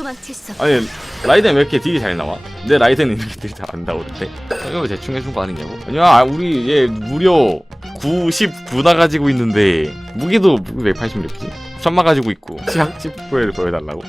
도망칠 수 없. 아니 라이덴 왜 이렇게 딜이 잘 나와? 내 라이덴은 이렇게 딜이 잘 안 나오는데 성형을 대충 해준 거 아니냐고? 아니야 아, 우리 얘 무려 99나 가지고 있는데 무기도 186지 천마 가지고 있고 시학집 부에를 보여달라고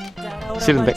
싫은데?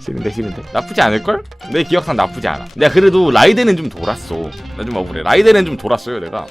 싫은데 싫은데 나쁘지 않을걸? 내 기억상 나쁘지 않아 내가 그래도 라이덴은 좀 돌았어 나 좀 억울해 라이덴은 좀 돌았어요 내가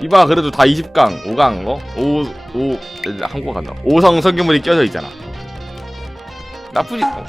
이봐 그래도 다 20강 5강 어? 5, 5 한국 간다 5성 성규물이 껴져 있잖아 나쁘지 어.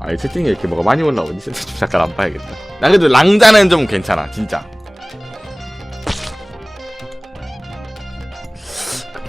아이 채팅에 이렇게 뭐가 많이 올라오니 채팅 좀 잠깐 안 봐야겠다. 나 그래도 랑자는 좀 괜찮아 진짜.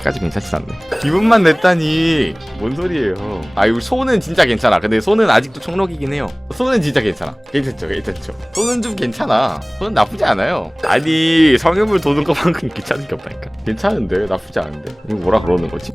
까지 괜찮진 않네. 기분만 냈다니 뭔 소리예요? 아 이거 소는 진짜 괜찮아. 근데 소는 아직도 총록이긴 해요. 소는 진짜 괜찮아. 괜찮죠 괜찮죠. 소는 좀 괜찮아. 소는 나쁘지 않아요. 아니 성형물 도는 것만큼 괜찮은 게 없다니까. 괜찮은데? 나쁘지 않은데? 이거 뭐라 그러는 거지?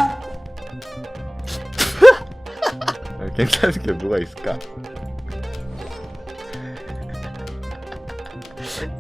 괜찮은 게 뭐가 있을까?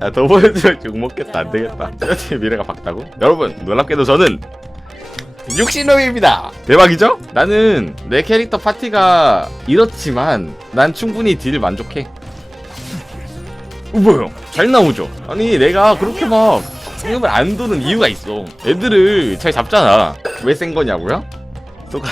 야, 더 보여주면 욕 먹겠다. 안 되겠다. 쩌지의 미래가 밝다고? 여러분, 놀랍게도 저는 육신놈입니다. 대박이죠? 나는 내 캐릭터 파티가 이렇지만 난 충분히 딜 만족해. 어, 뭐야? 잘 나오죠? 아니, 내가 그렇게 막 성형을 안 도는 이유가 있어. 애들을 잘 잡잖아. 왜 센 거냐고요? 소가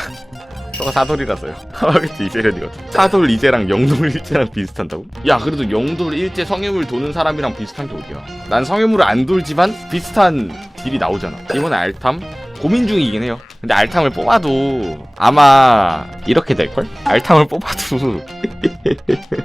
저가 사돌이라서요. 하마게티 이재련이거든. 사돌 이재랑 영돌 일제랑 비슷한다고? 야 그래도 영돌 일제 성유물 도는 사람이랑 비슷한 게 어디야? 난 성유물을 안 돌지만 비슷한 딜이 나오잖아. 이번에 알탐 고민 중이긴 해요. 근데 알탐을 뽑아도 아마 이렇게 될걸? 알탐을 뽑아도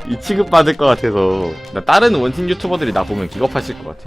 이 취급 받을 것 같아서 나 다른 원팀 유튜버들이 나 보면 기겁하실 것 같아.